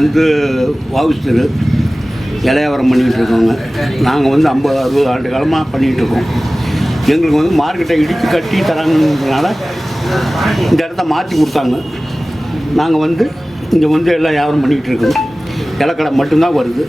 வந்து வாவுஸ்தர் இளையவரம் பண்ணிகிட்டு இருக்கோங்க நாங்கள் வந்து ஐம்பது அறுபது ஆண்டு காலமாக பண்ணிகிட்டு இருக்கோம் எங்களுக்கு வந்து மார்க்கெட்டை இடித்து கட்டி தராங்கிறதுனால இந்த இடத்த மாற்றி கொடுத்தாங்க. நாங்கள் வந்து இங்கே வந்து எல்லாம் வியாபாரம் பண்ணிகிட்டு இருக்கோம் இலக்கடை மட்டும்தான் வருது.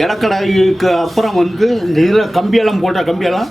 இலக்கடைக்கு அப்புறம் வந்து இந்த இதில் கம்பியெல்லாம் போட்ட கம்பியெல்லாம்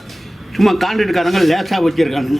சும்மா கான்ட்ராக்டுக்காரங்க லேசாக வச்சுருக்காங்க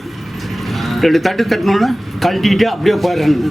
ரெண்டு தட்டு தட்டினோன்னே கழட்டிக்கிட்டு அப்படியே போயிடுறானுங்க.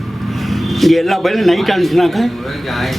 இங்கே எல்லா பயிலும் நைட் ஆனிச்சுனாக்கா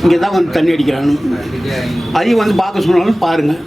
இங்கே தான் வந்து தண்ணி அடிக்கிறாங்க அதையும் வந்து பார்க்க சொன்னாலும் பாருங்கள்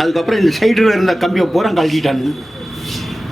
அதுக்கப்புறம் இந்த சைடில் இருந்த கம்பியை பூரா கழட்டிட்டானுங்க.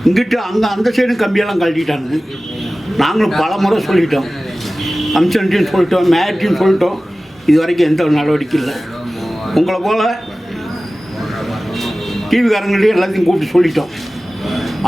இங்கிட்டு அங்கே அந்த சைடும் கம்பியெல்லாம் கழட்டிட்டானுங்க. நாங்களும் பல முறை சொல்லிட்டோம். அம்சன்ட்டின்னு சொல்லிட்டோம் மேட்டின்னு சொல்லிட்டோம். இது வரைக்கும் எந்த ஒரு நடவடிக்கை இல்லை. உங்களை போல் டிவிக்காரங்கள்டையும் எல்லாத்தையும் கூப்பிட்டு சொல்லிட்டோம்.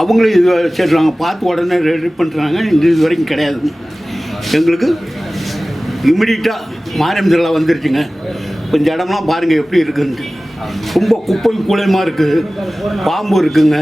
அவங்களும் இது சேர்றாங்க பார்த்து உடனே ரெடி பண்ணுறாங்க இந்த இது வரைக்கும் கிடையாது. எங்களுக்கு இமிடியட்டாக மாரியம் திருவிழா வந்துருச்சுங்க. கொஞ்சம் இடம்லாம் பாருங்கள் எப்படி இருக்குன்ட்டு. ரொம்ப குப்பை கூலமாக இருக்குது பாம்பு இருக்குங்க.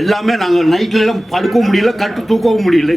எல்லாமே நாங்கள் நைட்லலாம் படுக்கவும் முடியல கட்டு தூக்கவும் முடியல.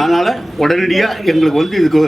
அதனால் உடனடியாக எங்களுக்கு வந்து இதுக்கு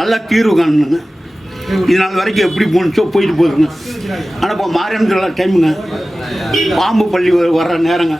நல்ல தீர்வு காணணுங்க. இது நாள் வரைக்கும் எப்படி போணுச்சோ போயிட்டு போதுங்க. ஆனால் இப்போ மாரியம் திருவிழா டைமுங்க பாம்பு பள்ளி வர்ற நேரங்க.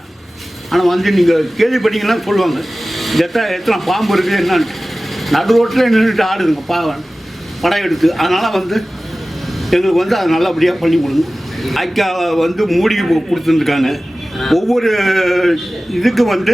ஆனால் வந்து நீங்கள் கேள்விப்பட்டீங்கன்னா சொல்லுவாங்க. எத்தனை எத்தனை பாம்பு இருக்குது என்னான்ட்டு. நடு ரோட்டில் நின்றுட்டு ஆடுதுங்க பாவன் படம் எடுத்து. அதனால் வந்து எங்களுக்கு வந்து அதை நல்லபடியாக பண்ணி கொடுங்க. ஐக்காவை வந்து மூடி கொடுத்துருந்துருக்காங்க. ஒவ்வொரு இதுக்கு வந்து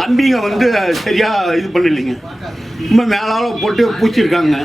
தம்பிங்க வந்து சரியாக இது பண்ணலைங்க. ரொம்ப மேலால போட்டு பூச்சிருக்காங்க.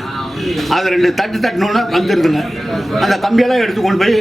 அதை ரெண்டு தட்டு தட்டினோன்னே வந்துடுதுங்க அந்த கம்பியெல்லாம் எடுத்து கொண்டு போய்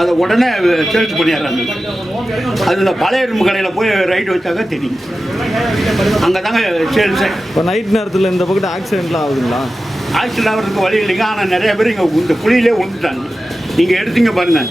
அதை உடனே சேல்ஸ் பண்ணிடுறாங்க. அது இந்த பழைய எறும்பு கடையில் போய் ரைட் வச்சாக்க தெரியும். அங்கே தாங்க சேல்ஸே இப்போ நைட் நேரத்தில் இந்த பக்கத்து ஆக்சிடென்ட்லாம் ஆகுதுங்களா? ஆக்சிடென்ட் ஆகிறதுக்கு வழி இல்லைங்க. ஆனால் நிறைய பேர் இங்கே இந்த குழியிலே விழுந்துட்டாங்க நீங்கள் எடுத்தீங்க பாருங்கள்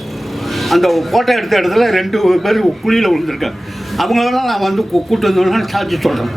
அந்த ஃபோட்டோ எடுத்த இடத்துல ரெண்டு பேர் குழியில் விழுந்திருக்காங்க அவங்களெல்லாம் நான் வந்து கூட்டு வந்தோன்னு சாட்சி சொல்கிறேன்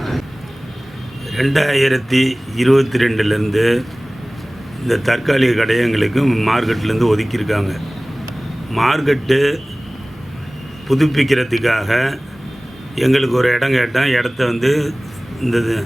ரெண்டாயிரத்தி இருபத்தி ரெண்டுலேருந்து இந்த தற்காலிக கடையை எங்களுக்கு மார்க்கெட்லேருந்து ஒதுக்கியிருக்காங்க. மார்க்கெட்டு புதுப்பிக்கிறதுக்காக எங்களுக்கு ஒரு இடம் கேட்டோம் இடத்த வந்து இந்த இது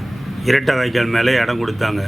இரட்டை வாய்க்கால் மேலே இடம் கொடுத்தாங்க.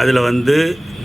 அதில் வந்து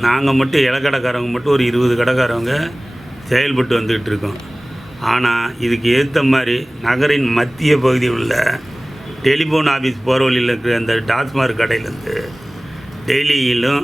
நாங்கள் மட்டும் இலக்கடைக்காரவங்க மட்டும் ஒரு இருபது கடைக்காரவங்க செயல்பட்டு வந்துக்கிட்டு இருக்கோம். ஆனால் இதுக்கு ஏற்ற மாதிரி நகரின் மத்திய பகுதியில் உள்ள டெலிஃபோன் ஆஃபீஸ் போகிற வழியில் இருக்கிற அந்த டாஸ்மாக் கடையிலேருந்து டெய்லியிலும்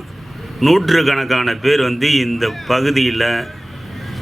நூற்றுக்கணக்கான பேர் வந்து இந்த பகுதியில்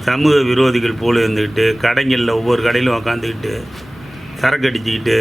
சமூக விரோதிகள் போல இருந்துக்கிட்டு கடைங்களில் ஒவ்வொரு கடையிலும் உக்காந்துக்கிட்டு சரக்கு அடிச்சுக்கிட்டு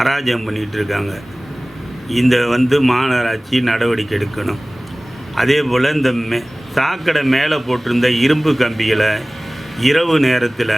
அராஜகம் பண்ணிக்கிட்டு இருக்காங்க. இந்த வந்து மாநகராட்சி நடவடிக்கை எடுக்கணும். அதே போல் இந்த மே சாக்கடை மேலே போட்டிருந்த இரும்பு கம்பிகளை இரவு நேரத்தில்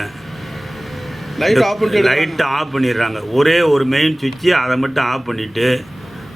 லைட் ஆஃப் பண்ணிட்டு லைட்டை ஆஃப் பண்ணிடுறாங்க. ஒரே ஒரு மெயின் சுவிட்சு அதை மட்டும் ஆஃப் பண்ணிவிட்டு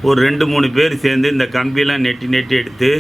ஒரு ரெண்டு மூணு பேர் சேர்ந்து இந்த கம்பியெல்லாம் நெட்டி நெட்டி எடுத்து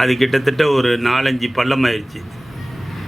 அது கிட்டத்தட்ட ஒரு நாலஞ்சு பள்ளமாயிருச்சு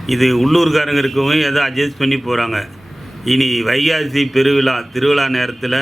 இது உள்ளூர்காரங்க இருக்கவும் ஏதோ அட்ஜஸ்ட் பண்ணி போகிறாங்க இனி வைகாசி பெருவிழா திருவிழா நேரத்தில்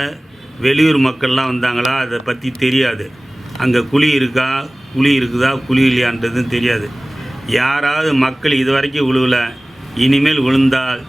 வெளியூர் மக்கள்லாம் வந்தாங்களா அதை பற்றி தெரியாது. அங்கே குழி இருக்கா குழி இருக்குதா குழி இல்லையான்றதும் தெரியாது. யாராவது மக்கள் இது வரைக்கும் விழுவல இனிமேல் விழுந்தால்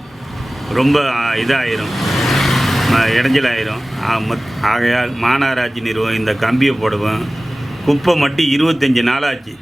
ரொம்ப இதாயிரும். இடைஞ்சலாயிரும் ஆ, ஆகையால் மாநகராட்சி நிறுவனம் இந்த கம்பியை போடுவோம் குப்பை மட்டும் இருபத்தஞ்சி நாளாச்சு.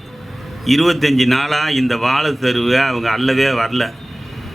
இருபத்தஞ்சி நாளாக இந்த வாழை சருவை அவங்க அல்லவே வரல.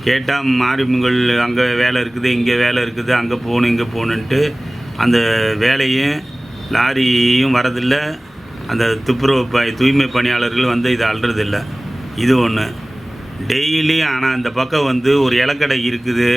கேட்டால் மாரிமங்கள் அங்கே வேலை இருக்குது இங்கே வேலை இருக்குது அங்கே போகணும் இங்கே போகணுன்ட்டு அந்த வேலையும் லாரியும் வரதில்லை. அந்த துப்புரவு ப தூய்மை பணியாளர்கள் வந்து இதை அல்றதில்லை. இது ஒன்று டெய்லி ஆனால் அந்த பக்கம் வந்து ஒரு இலக்கடை இருக்குது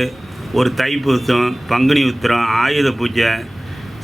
ஒரு தைப்பூசம் பங்குனி உத்திரம் ஆயுத பூஜை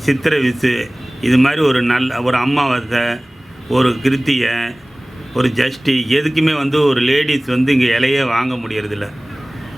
சித்திரை விசு இது மாதிரி ஒரு நல்ல ஒரு அமாவாசை ஒரு கிருத்தியை ஒரு ஜஸ்டி எதுக்குமே வந்து ஒரு லேடிஸ் வந்து இங்கே இலையே வாங்க முடியறதில்ல.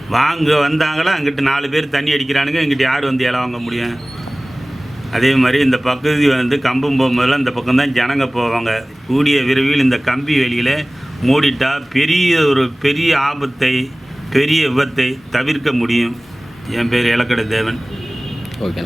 வாங்க வந்தாங்களா அங்கிட்டு நாலு பேர் தண்ணி அடிக்கிறானுங்க இங்கிட்டு யார் வந்து இலை வாங்க முடியும்? அதே மாதிரி இந்த பகுதி வந்து கம்பம் போகும்போதெல்லாம் இந்த பக்கம் தான் ஜனங்க போவாங்க. கூடிய விரைவில் இந்த கம்பி வெளியில் மூடிட்டால் பெரிய ஒரு பெரிய ஆபத்தை பெரிய விபத்தை தவிர்க்க முடியும். என் பேர் இலக்கட தேவன். ஓகே.